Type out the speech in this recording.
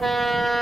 Música